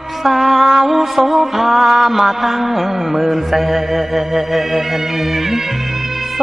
บสาวโสภามาตั้งหมื่นแสนโส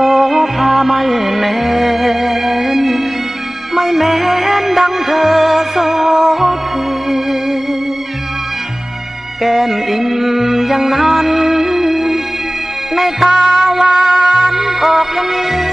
ภาไม่แม้น ไม่แม้นดังเธอโสพีแก้มอิ่มอย่างนั้น ในตาหวานออกอย่างนี้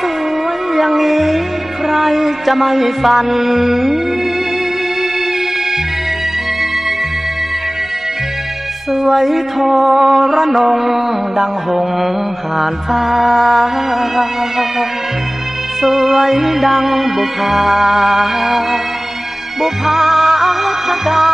สวยอย่างนี้ใครจะไม่ฝัน สวยทอระนงดังหงหานฟ้า สวยดังบุพาบุพาพกา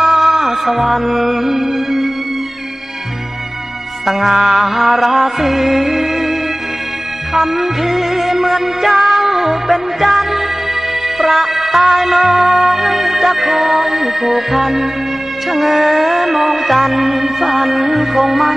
สวรรค์สง่าราศี ทำทีเหมือนเจ้าเป็นจันทร์ประตายน้อยจะคอยผูกพันชะเง้อมองจันทร์ฝันคงไม่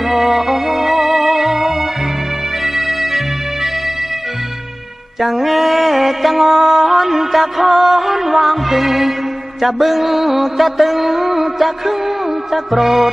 พอ จะแง่จะงอนจะคอนวางพึงจะบึ้งจะตึงจะครึ่ง จะโกรธ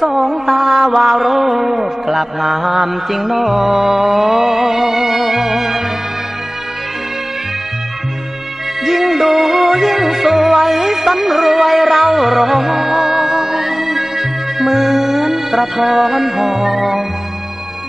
สองตาวาวโรดกลับงามจริงโนอยิ่งดูยิ่งสวยสำรวยเราร้อเหมือนกระท้อนหอม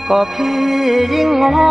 ก็พี่ยิ่งงอ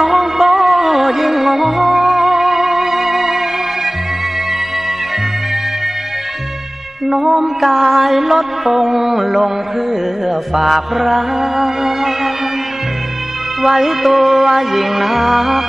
น้องก็ กายลดปงลงเพื่อฝากรักไว้ตัวยิ่งนัก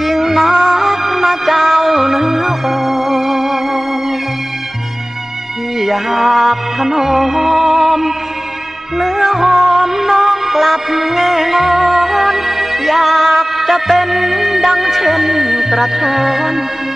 ยิ่งนักนะเจ้าเนื้ออ่อนที่อยากถนอม เนื้อหอมน้องกลับแง่งอนอยาก ระท้อน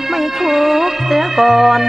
ไม่ทุกเสียก่อน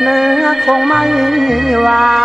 เนื้อคงไม่หวาน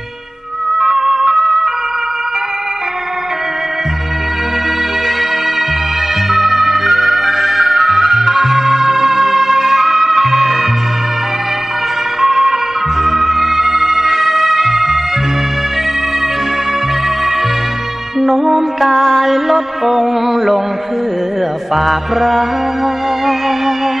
โน้มกายลดองลงเพื่อฝากรัก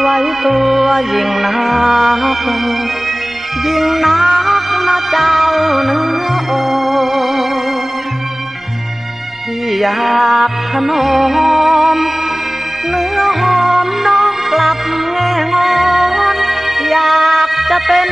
ไว้ตัวยิ่งนัก ยิ่งนักนะเจ้าเนื้อออนที่อยากถนอมเนื้อหอมน้องกลับแง่งอนอยากจะเป็น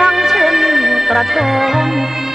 ดังเช่นกระทนไม่ทุกข์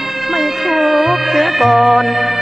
เสียก่อน เนื้อคงไม่หวาน